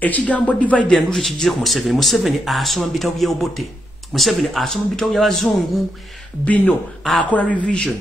ekigambo divide and rule kigize ku museveni. Museveni asoma bitabo byeobote museveni asoma bitabo byabazungu bino akola revision.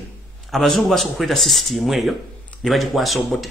Abazungu basoka okuleeta system eyo ne bagikwasa obote.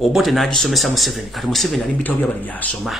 Obote n'agisomesa museveni. Kati museveni ali bitabo byabali byasoma.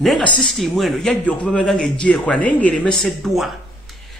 Naye nga system eno yajja okuva bega nga ejja ekola naye ng'eremeseddwa.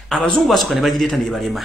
Abazungu basooka ne bagireeta ne balema.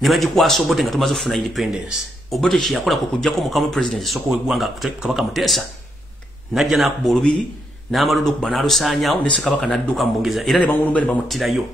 Ne bagikwasa obote nga tumaze okufuna independence. Obote kyeyakola kwe kujjako mukamu president esooka w'eggwanga kabaka muteesa najja n'akuba olubiri n'amalodo okuba n'alusaanyaawo ne ssekabaka n'adduka mu bungereza era ne bamulumba ne bamuttirayo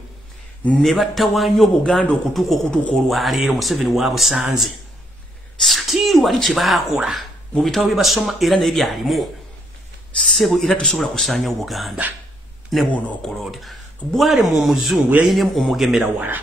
ne battawaanya obuganda okutuuka okutuuka olwaleero museveni wabusanze sitiiru wali kye baakola mu bitabo bye basoma era naye byalimu. Sebo era tosobola kusaanyawo buganda. Ne bwonookola otya bwale mu omuzungu yayina omugemera wala.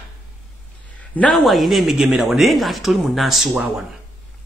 Naawe ayina emigemera wala naye ngaati toli munansi wa wano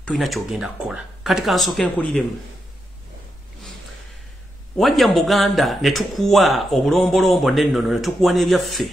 tolina kyogenda kukola. Kati kansooka enkuliremu wajja mu buganda ne tukuwa obulombolombo n'ennono ne tukuwa n'ebyaffe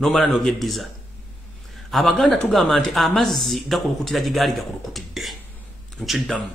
nomala n'obyeddiza. Abaganda tugamba nti amazzi gakulukutira gye gaali gakulukutidde nkiddamu.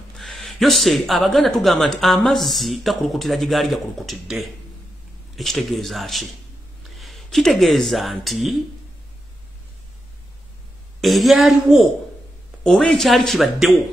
Yoseeri abaganda tugamba nti amazzi gakulukutira gye gaali gakulukutidde. Ekitegeeza ki? Kitegeeza nti ebyaliwo oba ekyali kibaddewo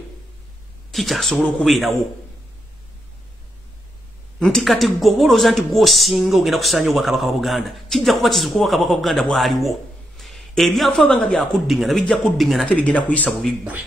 kikyasobola okubeerawo nti kati gwe oba olowooza nti gwosinga ogenda kusaanya obwakabaka bwa buganda kijja kuba kizibu obwakabaka bwa buganda bwaliwo. Ebyafa banga byakuddingana bijja kuddingana ate bigenda kuyisa bubiggwe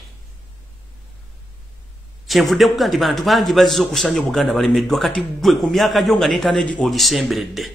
kyenvudde kuga nti bantu bangi bazze okusaanya obuganda balemeddwa kati gwe ku myaka gyo nga nentaana ogisemberedde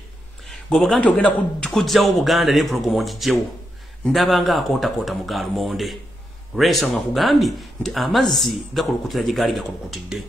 gwe obaga nti ogenda kujjawo obuganda n'empologoma ogijjewo ndabanga akootakoota mu gaalumonde olw'ensonga nkugambye nti amazzi gakulukutira gye gaali gakulukutidde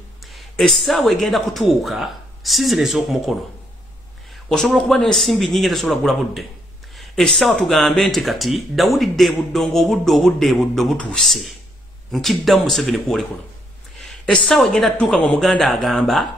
essaawa egenda kutuuka sizinesi okumukono osobola okuba n'ensimbi nyingi tesobola kugula budde. Essaawa tugambe nti kati dawudi ddeebuddo ng'obudde obudde ebuddo butuuse. Nkiddamu museveni kuwoli kuno. Essaawa egenda tutuuka ng'omuganda agamba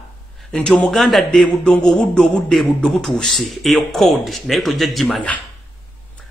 nti omuganda ddeebuddo ng'obudde obudde ebuddo butuuse. Eyo kode naye tojja gimanya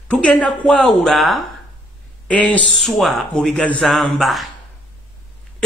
tugenda kwawula enswa mu bigazamba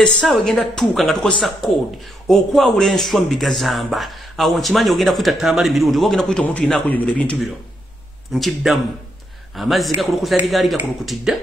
essaawa egenda tutuuka nga tukozesa kode okwawula enswa mu bigazamba. Awo nkimanyi ogenda kuyita tambala emirundi oba ogenda kuyita omuntu yina akunyonyola ebintu bino? Nkiddamu. Amazzi gakulukutira gye gaali gakulukutidde.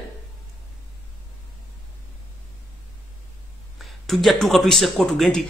Tujja tutuuka tuyiseko tuge nti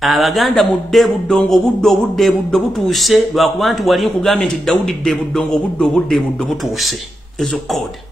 abaganda mudde buddongo obudde obudde ebuddo butuuse. Lwakuba nti wali nkugambye nti dawudi dde buddongo obudde obudde ebuddo butuuse. Ezo kode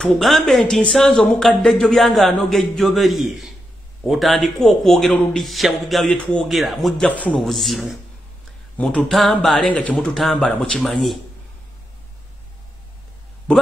tugambe nti nsanze omukadde ejjo byanga anoga ejjobe lye otandike okwogera oludikya mu bigambo bye twogera mujja kufuna obuzibu. Mututambaale nga kyemututambala mukimanyi. Bwe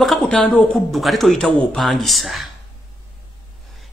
bakakutanda okudduka ate toyitawo opangisa.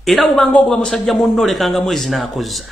Era bwobanga ogoba musajja munno olekanga mwezi n'akozza.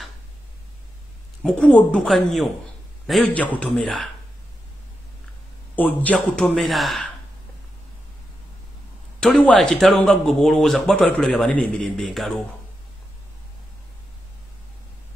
Mukulu odduka nnyo naye ojja kutomera. Ojja kutomera toli wa kitalo nga ggwe bwolowooza kuba twali tulabye abanene emirembe engalo.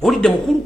Olidde mukulu.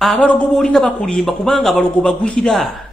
Abalogo boolina bakulimba kubanga abalogo bagwira.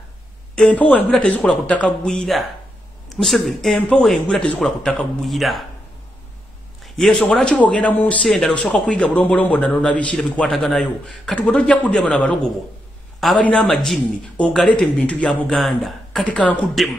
Empewo engwira tezikola ku ttaka gwira museveni. Empewo engwira tezikola ku ttaka gwira yensonga lwaki bwogenda mu nsi endala osooka kuyiga bulombolombo ndala nabikira bikwataganayo? Kati gwe tojja kudda bano abalogo bo abalina amajinni ogaleete mu bintu bya buganda. Kati kankuddemu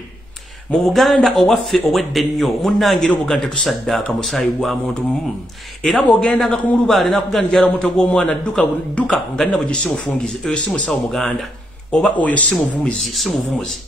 mu buganda owaffe obwedde ennyo munnange era obuganda tetusaddaaka musaayi gwa muntu mm. era bw'ogendanga ku mulubaale nakuganijala omutwe gw'omwana dduka nga nina bwe gisimufungize eyo si musawo muganda oba oyo si muvumizi si muvumuzi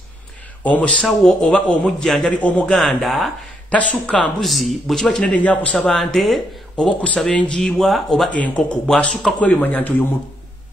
omusawo oba omujjanjabi omuganda tasukka mbuzi bwe kiba kinene nnyo akusaba nte oba okusaba enjiibwa oba enkoko bw'asukka ku ebyo manya nti oyo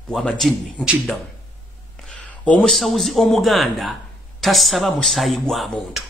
wamajinni nkiddamu omusawuzi omuganda tasaba musaayi gwa muntu.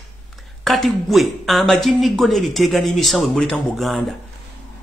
Kati gwe amajinni go n'ebiteega n'emisambo emuleta mu buganda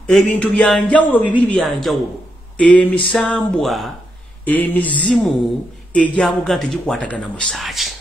ebintu byanjawulo bibiri byanjawulo emisambwa emizimu egya buganda tegikwatagana musaaki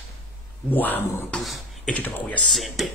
gwa muntu. Ekyo tebakulya ssente.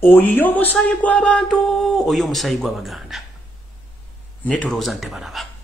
Oyiyo omusaayi gw'abantu oyo omusaayi gw'abaganda naye tolowooza nti tebalaba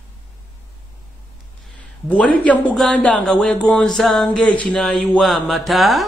bw'olijja mu buganda nga weegonza ng'ekinaayiwa amata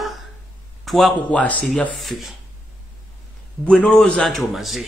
twakukwasa ebyaffe. Gwe nolowooza nti omaze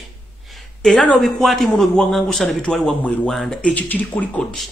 era n'obikwata emu n'obiwaŋŋangusa ne bitwale wammwe rwanda ekyo kiri ku likodi.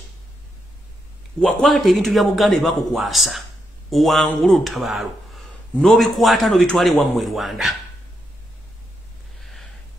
Wakwata ebintu bya buganda ebakukwasa owangula olutabaalo n'obikwata n'obitwale wammwe rwanda.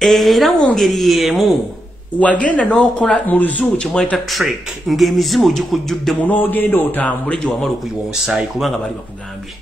Era mu ngeri y'emu wagenda n'okola mu luzungu kye mwayita trek ng'emizimu gikujjuddemu n'ogenda otambule gye wamala okuyiwa omusaayi kubanga baali bakugambye.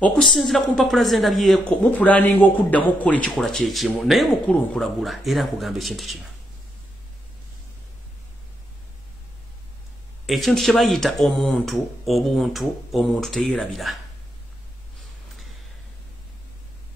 Okusinzira ku mpapula zendabyeko mupulaninga okuddamu okukola ekikola kyekimu naye mukulu nkulagula era nkugamba ekintu kino. Ekintu kye bayita omuntu obuntu omuntu teyeerabira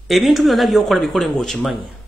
ebintu byonna byokola bikole ngaokimanyi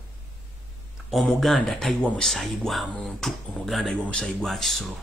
omuganda tayiwa musaayi gwa muntu omuganda ayiwa musaayi gwa kisolo.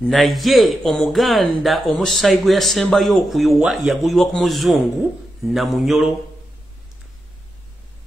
Naye omuganda omusayi gwe yasembayo okuyiwa yaguyiwa ku muzungu na munyolo.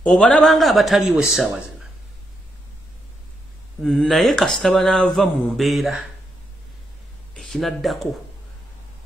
Obalabanga abataliiwo essaawa zino. Naye kasita banaava mu mbeera ekinaddako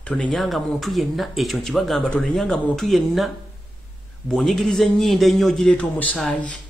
tonenyanga muntu yenna ekyo nkibagamba tonenyanga muntu yenna bw'onyigiriza ennyindo ennyo ogireeta omusaayi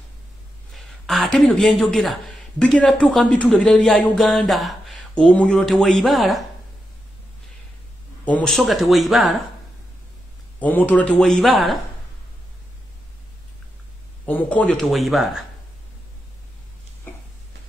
ate bino byenjogera bigenda tuuka mu bitundu ebirala bya uganda. Omunyolo teweibaala omusoga teweibaala omutolo teweibaala omukonjo teweibaala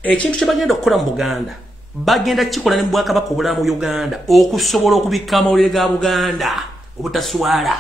ekintu kyebagenda okukola mu buganda bagenda kikola ne mubwakabaka obulala mu uganda okusobola okubikka amawulire ga buganda obutaswala.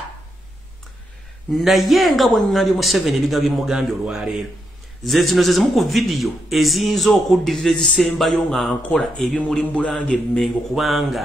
Naye nga bweŋambye museveni ebigambo byemugambye olwaleero zezino zezimu ku vidiyo eziyinza okuddirira ezisembayo nga nkola ebimuli mbulanga emmengo kubanga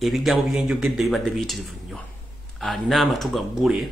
ebigambo byenjogedde bibadde biyitirivu nnyo. Alina amatu gaggule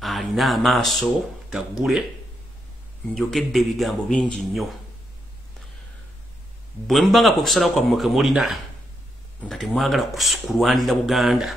alina amaaso gaggule njogedde ebigambo bingi nnyo. Bwe mba nga kwekusalawo kwammwe kemulina nga temwagala kulwanirira buganda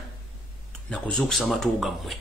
nakuzuukusa amatu gammwe.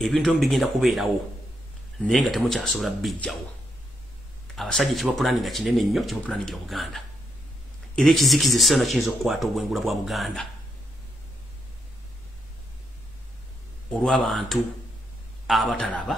Ebintu emu bigenda kubeerawo naye nga temukyasobola bijjawo abasajja ekibapulani nga kinene nnyo kibapulaningira buganda. Era ekizikiza essana kiyinza okukwata obwengula bwa buganda. Olw'abantu abatalaba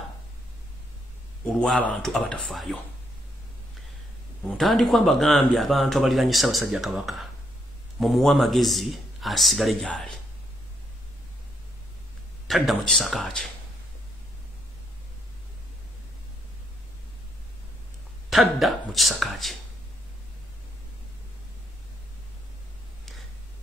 olw'abantu abatafaayo. Muntandikwa mbagambye abantu abaliranyisa abasajja kabaka mumuwa amagezi asigale gyali. Tadda mu kisaka kye tadda mu kisaka kye.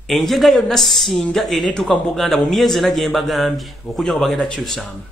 Enjega yonna singa eneetuuka mu buganda mu myezi ena gye mbagambye okujja nga bagenda kyusaamu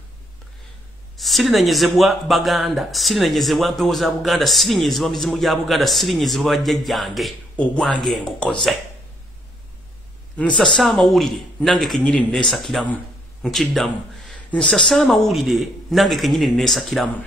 sirinenyezebwa baganda sirinenyezebwa mpewo za buganda sirinyezebwa mizimu gya buganda sirinyezebwa bajjajjange ogwange ngukoze. Nsasa amawulire nange kenyini neesakiramu nkiddamu. Nsasa amawulire nange kenyini neesakiramu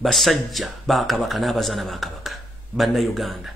basajja bakabaka n'abazaana bakabaka bannayuganda.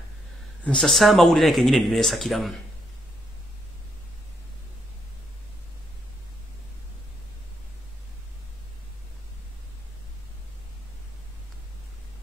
Nsasa amawulire kenyini nineesakiramu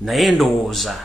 naye ndowooza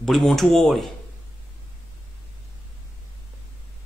buli muntu wooli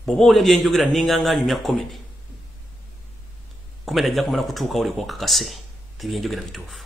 bw'oba olya byenjogera ningangaanyumya komedi kumena ajja kumala kutuuka oli kwokakase tebyenjogera bituufu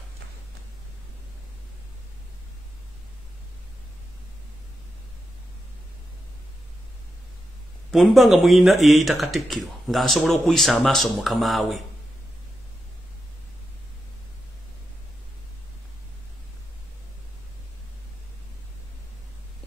bwemuba nga mulina eyeyita katikkiro ng'asobola okuyisa amaaso mukama we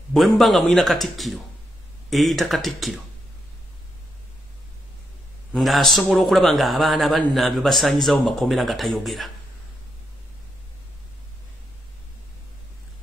bwemuba nga mulina katikkiro eyeyita katikkiro ng'asobola okulaba ng'abaana bannabyo basanyizawo makomera nga tayogera.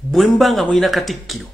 Bwe mba nga mulina katikkiro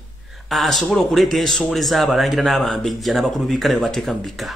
asobola okuleeta ensoole z'abalangira n'abambejja n'abakulu bika ne babateeka mu bika.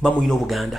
Mba mulina obuganda.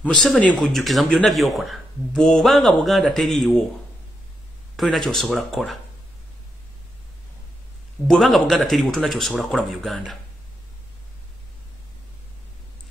Museveni nkujjukiza mu byonna byokola. Bw'obanga buganda teriiwo tolina kyosobola kukola. Bwebanga buganda teriiwo tolina kyosobola kukola mu uganda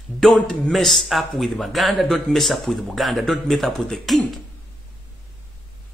Don't mess up with Baganda. Don't mess up with Buganda. Don't mess up with the king.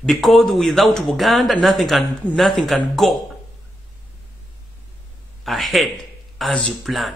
Because without Buganda, nothing can, nothing can go. ahead as you plan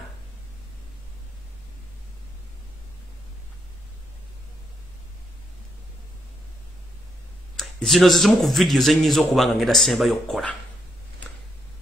zino zizimu ku zenyizo zenyinza okuba nga ngenda sembayo okukola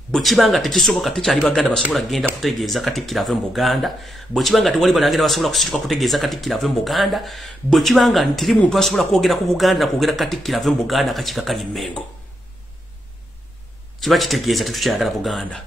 bwe kiba nga tekisoboka tekyali baganda basobola kgenda kutegeeza katikkiro ave mu buganda. Bwe kiba nga tewali balangira basobola kusituka kutegeeza katikkiro ave mu buganda. Bwe kiba nga tiri muntu asobola kwogera ku buganda nakwogera katikkiro ave mu buganda akakika kali mmengo kiba kitegeeza tetukyayagala buganda.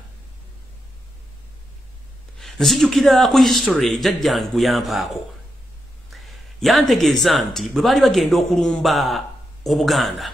Nzijukira ku history jajjange guyampaako yantegeeza nti bwe baali bagenda okulumba obuganda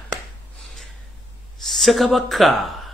sekabaka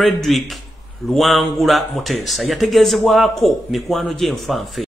frederick lwangula muteesa yategezebwako mikwano gy'enfanfe